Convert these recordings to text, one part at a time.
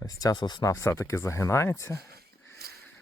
Ось ця сосна все-таки загинається.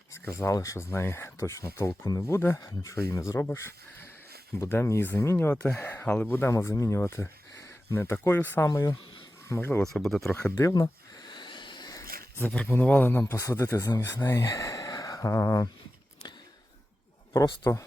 Сказали, що з неї точно толку не буде, нічого їй не зробиш. Будемо її замінювати, але будемо замінювати не такою самою. Можливо, це буде трохи дивно. Запропонували нам посадити замість неї а, просто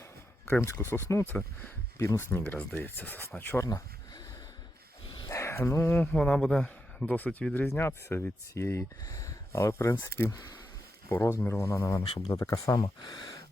кримську сосну, це пінус нігра, здається, сосна чорна. Ну, вона буде досить відрізнятися від цієї. Але, в принципі, по розміру вона, напевно, що буде така сама.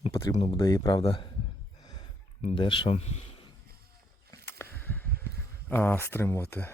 Ну, Потрібно буде її, правда, дещо а, стримувати.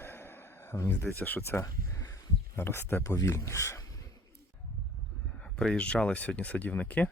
Мені здається, що ця росте повільніше. Приїжджали сьогодні садівники,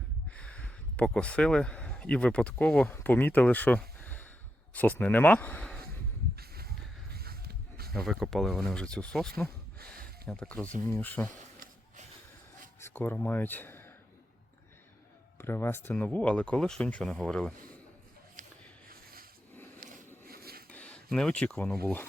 покосили і випадково помітили, що сосни нема. Викопали вони вже цю сосну. Я так розумію, що скоро мають привезти нову, але коли що нічого не говорили. Неочікувано було.